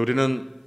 네, 우리는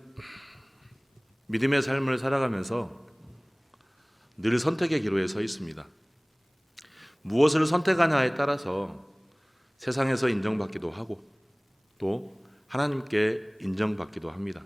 믿음의 삶을 살아가면서 늘 선택의 기로에 서 있습니다. 무엇을 선택하냐에 따라서 세상에서 인정받기도 하고 또 하나님께 인정받기도 합니다.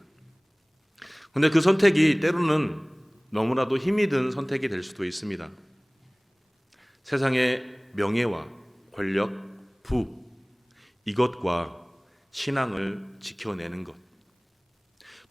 근데 그 선택이 때로는 너무나도 힘이 든 선택이 될 수도 있습니다. 세상의 명예와 권력, 부 이것과 신앙을 지켜내는 것.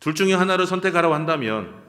둘 중에 하나를 선택하라고 한다면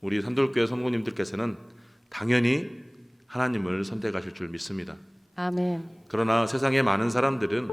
우리 산돌교회 성모님들께서는 당연히 하나님을 선택하실 줄 믿습니다. 아멘. 그러나 세상의 많은 사람들은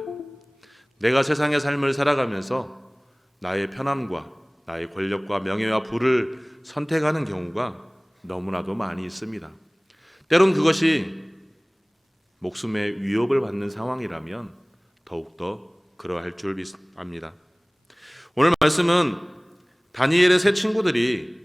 내가 세상의 삶을 살아가면서 나의 편함과 나의 권력과 명예와 부를 선택하는 경우가 너무나도 많이 있습니다. 때론 그것이 목숨의 위협을 받는 상황이라면 더욱더 그러할 줄 믿- 압니다. 오늘 말씀은 다니엘의 세 친구들이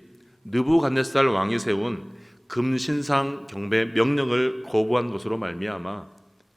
느부갓네살 왕이 세운 금신상 경배 명령을 거부한 것으로 말미암아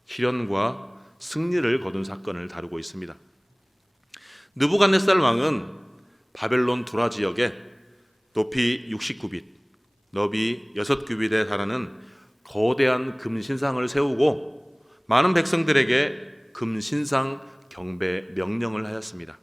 실현과 승리를 거둔 사건을 다루고 있습니다. 느부갓네살 왕은 바벨론 두라 지역에 높이 69빛, 너비 6규빗에 달하는 거대한 금신상을 세우고 많은 백성들에게 금신상 경배 명령을 하였습니다.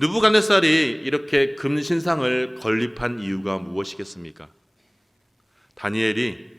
느부갓네살이 이렇게 금신상을 건립한 이유가 무엇이겠습니까? 다니엘이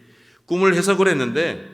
꿈을 해석을 했는데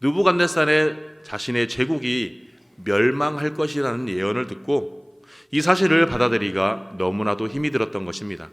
느부갓네살의 자신의 제국이 멸망할 것이라는 예언을 듣고 이 사실을 받아들이기가 너무나도 힘이 들었던 것입니다.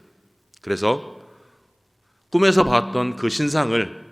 그래서 꿈에서 봤던 그 신상을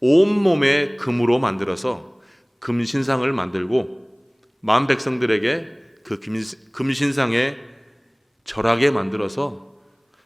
온몸에 금으로 만들어서 금신상을 만들고 만 백성들에게 그 금- 금신상에 절하게 만들어서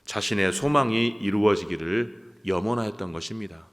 자신의 소망이 이루어지기를 염원하였던 것입니다.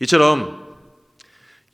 이처럼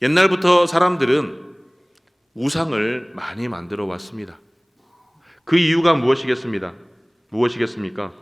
옛날부터 사람들은 우상을 많이 만들어 왔습니다. 그 이유가 무엇이겠습니다? 무엇이겠습니까?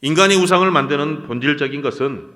인간이 우상을 만드는 본질적인 것은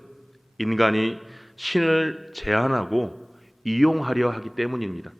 인간이 신을 제한하고 이용하려 하기 때문입니다.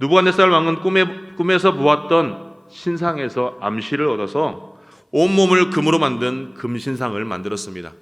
누부갓네살 왕은 꿈에, 꿈에서 보았던 신상에서 암시를 얻어서 온몸을 금으로 만든 금신상을 만들었습니다.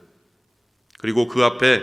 그리고 그 앞에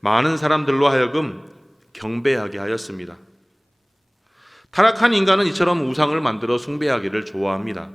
많은 사람들로 하여금 경배하게 하였습니다. 타락한 인간은 이처럼 우상을 만들어 숭배하기를 좋아합니다.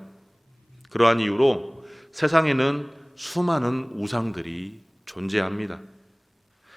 그러한 이유로 세상에는 수많은 우상들이 존재합니다.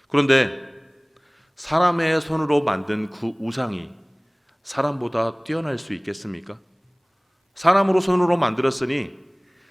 그런데 사람의 손으로 만든 그 우상이 사람보다 뛰어날 수 있겠습니까? 사람으로 손으로 만들었으니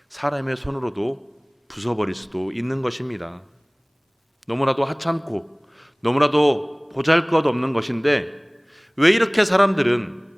사람의 손으로도 부숴버릴 수도 있는 것입니다. 너무나도 하찮고 너무나도 보잘 것 없는 것인데 왜 이렇게 사람들은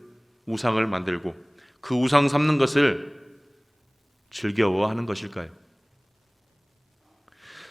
우상을 만들고 그 우상 삼는 것을 즐겨워하는 것일까요?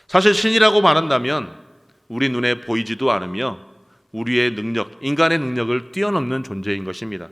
사실 신이라고 말한다면 우리 눈에 보이지도 않으며 우리의 능력, 인간의 능력을 뛰어넘는 존재인 것입니다.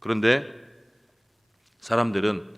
그런데 사람들은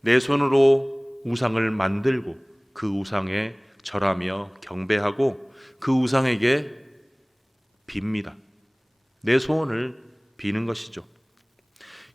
내 손으로 우상을 만들고 그 우상에 절하며 경배하고 그 우상에게 빕니다. 내 소원을 비는 것이죠.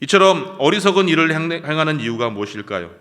이처럼 어리석은 일을 행- 행하는 이유가 무엇일까요?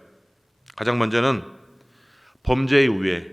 가장 먼저는 범죄 이후에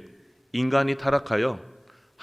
인간이 타락하여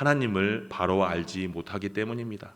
하나님을 바로 알지 못하기 때문입니다.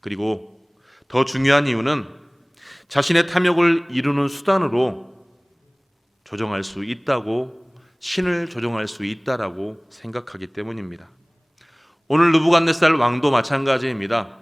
그리고 더 중요한 이유는 자신의 탐욕을 이루는 수단으로 조정할 수 있다고 신을 조정할 수 있다라고 생각하기 때문입니다. 오늘 느부갓네살 왕도 마찬가지입니다.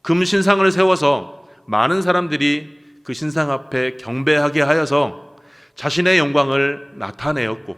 금 신상을 세워서 많은 사람들이 그 신상 앞에 경배하게 하여서 자신의 영광을 나타내었고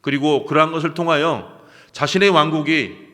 그리고 그러한 것을 통하여 자신의 왕국이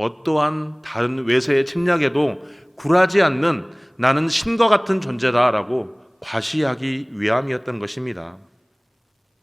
어떠한 다른 외세의 침략에도 굴하지 않는 나는 신과 같은 존재다라고 과시하기 위함이었던 것입니다.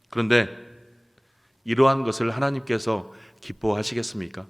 그런데 이러한 것을 하나님께서 기뻐하시겠습니까?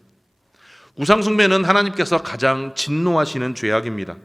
우상숭배는 하나님께서 가장 진노하시는 죄악입니다.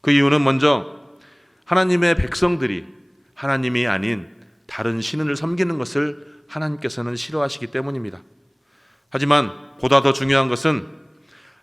그 이유는 먼저 하나님의 백성들이 하나님이 아닌 다른 신을 섬기는 것을 하나님께서는 싫어하시기 때문입니다. 하지만 보다 더 중요한 것은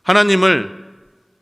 하나님을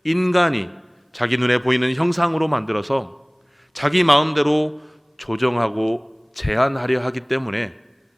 인간이 자기 눈에 보이는 형상으로 만들어서 자기 마음대로 조정하고 제한하려 하기 때문에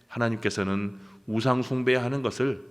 하나님께서는 우상 숭배하는 것을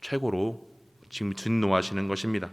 최고로 지금 진노하시는 것입니다.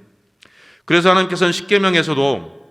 그래서 하나님께서는 십계명에서도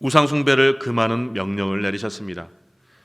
우상 숭배를 금하는 명령을 내리셨습니다.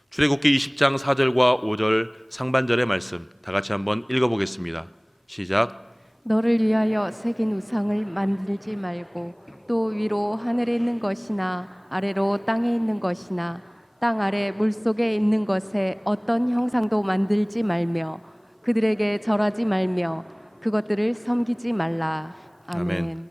출애굽기 20장 4절과 5절 상반절의 말씀 다 같이 한번 읽어 보겠습니다. 시작. 너를 위하여 새긴 우상을 만들지 말고 또 위로 하늘에 있는 것이나 아래로 땅에 있는 것이나 땅 아래 물 속에 있는 것에 어떤 형상도 만들지 말며 그들에게 절하지 말며 그것들을 섬기지 말라. 아멘. 아멘.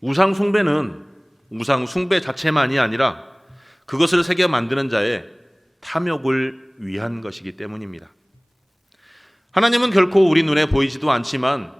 우상 숭배는 우상 숭배 자체만이 아니라 그것을 새겨 만드는 자의 탐욕을 위한 것이기 때문입니다. 하나님은 결코 우리 눈에 보이지도 않지만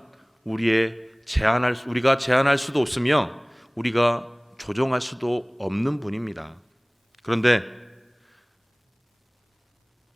우리의 제한할 수- 우리가 제한할 수도 없으며 우리가 조종할 수도 없는 분입니다. 그런데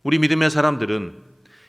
우리 믿음의 사람들은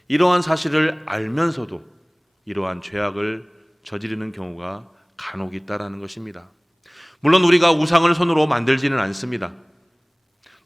이러한 사실을 알면서도 이러한 죄악을 저지르는 경우가 간혹 있다라는 것입니다. 물론 우리가 우상을 손으로 만들지는 않습니다.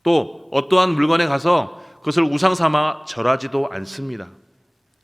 또 어떠한 물건에 가서 그것을 우상 삼아 절하지도 않습니다.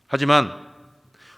하지만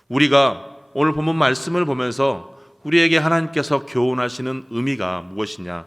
우리가 오늘 본문 말씀을 보면서 우리에게 하나님께서 교훈하시는 의미가 무엇이냐?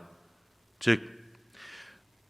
즉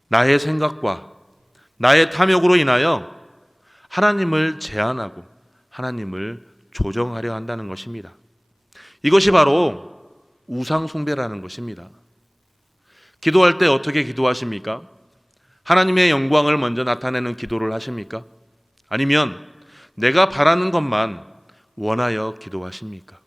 나의 생각과 나의 탐욕으로 인하여 하나님을 제한하고 하나님을 조정하려 한다는 것입니다. 이것이 바로 우상 숭배라는 것입니다. 기도할 때 어떻게 기도하십니까? 하나님의 영광을 먼저 나타내는 기도를 하십니까? 아니면 내가 바라는 것만 원하여 기도하십니까?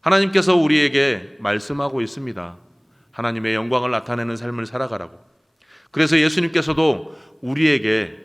하나님께서 우리에게 말씀하고 있습니다. 하나님의 영광을 나타내는 삶을 살아가라고. 그래서 예수님께서도 우리에게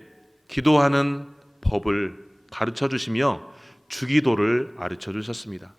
기도하는 법을 가르쳐 주시며 주기도를 가르쳐 주셨습니다.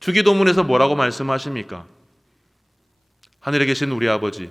주기도문에서 뭐라고 말씀하십니까? 하늘에 계신 우리 아버지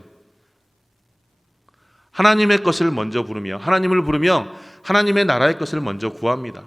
하나님의 것을 먼저 부르며 하나님을 부르며 하나님의 나라의 것을 먼저 구합니다.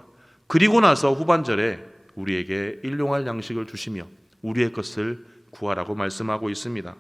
그리고 나서 후반절에 우리에게 일용할 양식을 주시며 우리의 것을 구하라고 말씀하고 있습니다.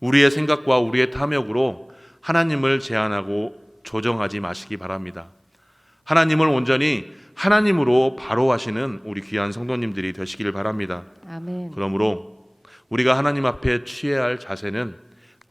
우리의 생각과 우리의 탐욕으로 하나님을 제한하고 조정하지 마시기 바랍니다. 하나님을 온전히 하나님으로 바로 하시는 우리 귀한 성도님들이 되시기를 바랍니다. 아멘. 그러므로 우리가 하나님 앞에 취해야 할 자세는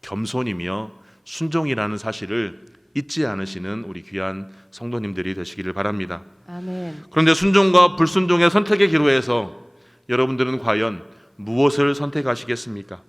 겸손이며 순종이라는 사실을 잊지 않으시는 우리 귀한 성도님들이 되시기를 바랍니다. 아멘. 그런데 순종과 불순종의 선택의 기로에서 여러분들은 과연 무엇을 선택하시겠습니까?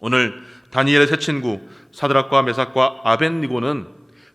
오늘 다니엘의 새 친구 사드락과 메삭과 아벤니고는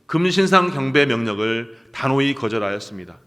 금신상 경배 명령을 단호히 거절하였습니다.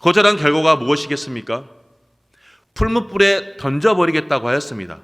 거절한 결과가 무엇이겠습니까? 풀무불에 던져버리겠다고 하였습니다.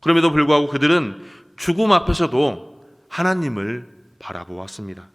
그럼에도 불구하고 그들은 죽음 앞에서도 하나님을 바라보았습니다.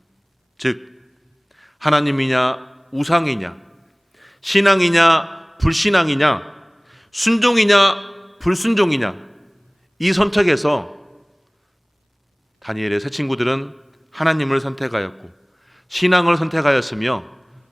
즉, 하나님이냐, 우상이냐, 신앙이냐, 불신앙이냐, 순종이냐, 불순종이냐, 이 선택에서 다니엘의 새 친구들은 하나님을 선택하였고, 신앙을 선택하였으며,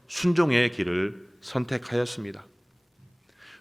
순종의 길을 선택하였습니다.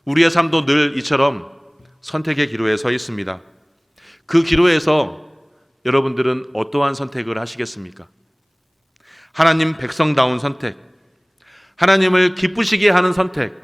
우리의 삶도 늘 이처럼 선택의 기로에 서 있습니다. 그 기로에서 여러분들은 어떠한 선택을 하시겠습니까? 하나님 백성다운 선택, 하나님을 기쁘시게 하는 선택,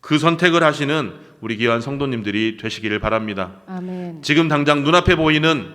그 선택을 하시는 우리 귀한 성도님들이 되시기를 바랍니다. 아멘. 지금 당장 눈앞에 보이는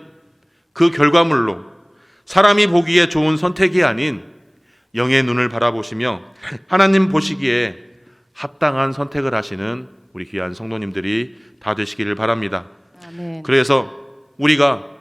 그 결과물로 사람이 보기에 좋은 선택이 아닌 영의 눈을 바라보시며 하나님 보시기에 합당한 선택을 하시는 우리 귀한 성도님들이 다 되시기를 바랍니다. 아멘. 그래서 우리가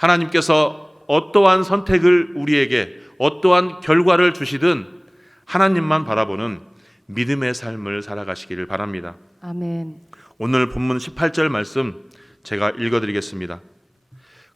하나님께서 어떠한 선택을 우리에게 어떠한 결과를 주시든 하나님만 바라보는 믿음의 삶을 살아가시기를 바랍니다. 아멘. 오늘 본문 18절 말씀 제가 읽어 드리겠습니다.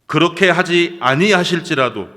그렇게 하지 아니하실지라도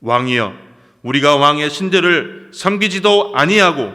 왕이여 우리가 왕의 신들을 섬기지도 아니하고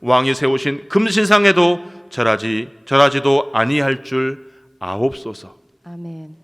왕이 세우신 금신상에도 절하지 절하지도 아니할 줄 아옵소서. 아멘.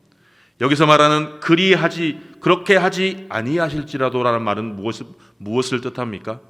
여기서 말하는 그리하지 그렇게 하지 아니하실지라도라는 말은 무엇을 무엇을 뜻합니까?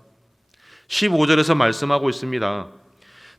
15절에서 말씀하고 있습니다.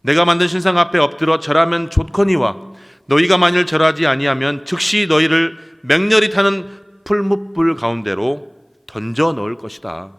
내가 만든 신상 앞에 엎드려 절하면 좋거니와 너희가 만일 절하지 아니하면 즉시 너희를 맹렬히 타는 풀무불 가운데로 던져 넣을 것이다.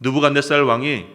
느부갓네살 왕이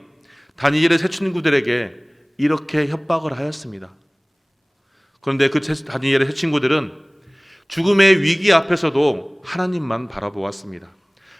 다니엘의 세 친구들에게 이렇게 협박을 하였습니다. 그런데 그 세- 다니엘의 세 친구들은 죽음의 위기 앞에서도 하나님만 바라보았습니다.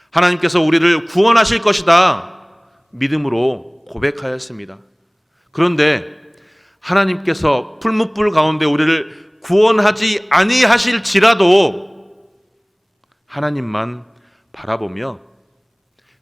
하나님께서 우리를 구원하실 것이다. 믿음으로 고백하였습니다. 그런데 하나님께서 풀무불 가운데 우리를 구원하지 아니하실지라도 하나님만 바라보며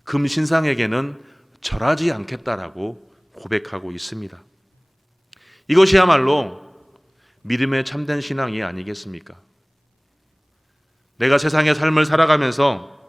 금신상에게는 절하지 않겠다라고 고백하고 있습니다. 이것이야말로 믿음의 참된 신앙이 아니겠습니까? 내가 세상의 삶을 살아가면서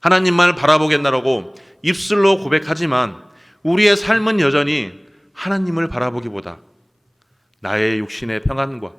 하나님만 바라보겠다라고 입술로 고백하지만 우리의 삶은 여전히 하나님을 바라보기보다 나의 육신의 평안과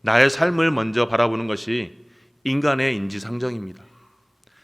나의 삶을 먼저 바라보는 것이 인간의 인지상정입니다.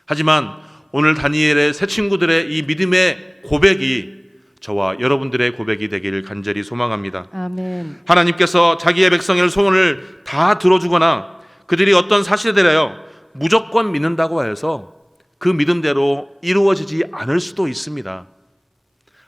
하지만 오늘 다니엘의 새 친구들의 이 믿음의 고백이 저와 여러분들의 고백이 되기를 간절히 소망합니다. 아멘. 하나님께서 자기의 백성의 소원을 다 들어주거나 그들이 어떤 사실에 대하여 무조건 믿는다고 해서 그 믿음대로 이루어지지 않을 수도 있습니다.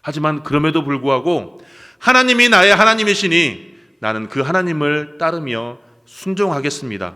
하지만 그럼에도 불구하고 하나님이 나의 하나님이시니 나는 그 하나님을 따르며 순종하겠습니다.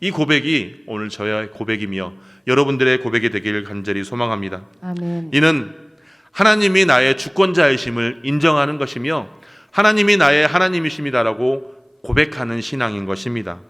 이 고백이 오늘 저의 고백이며 여러분들의 고백이 되기를 간절히 소망합니다. 아멘. 이는 하나님이 나의 주권자이심을 인정하는 것이며 하나님이 나의 하나님이십니다라고 고백하는 신앙인 것입니다.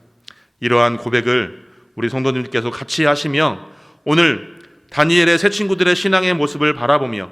이러한 고백을 우리 성도님께서 같이 하시며 오늘 다니엘의 새 친구들의 신앙의 모습을 바라보며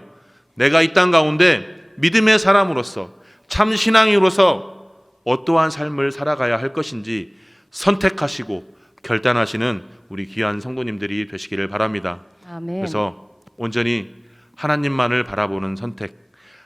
내가 이 땅 가운데 믿음의 사람으로서 참 신앙인으로서 어떠한 삶을 살아가야 할 것인지 선택하시고 결단하시는 우리 귀한 성도님들이 되시기를 바랍니다. 아멘. 그래서 온전히 하나님만을 바라보는 선택,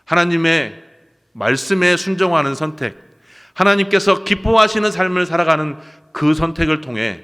하나님의 말씀에 순종하는 선택, 하나님께서 기뻐하시는 삶을 살아가는 그 선택을 통해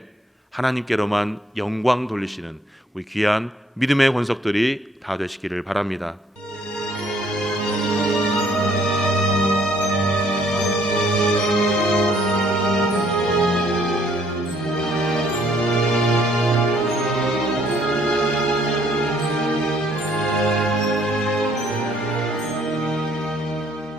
하나님께로만 영광 돌리시는 우리 귀한 믿음의 권속들이 다 되시기를 바랍니다.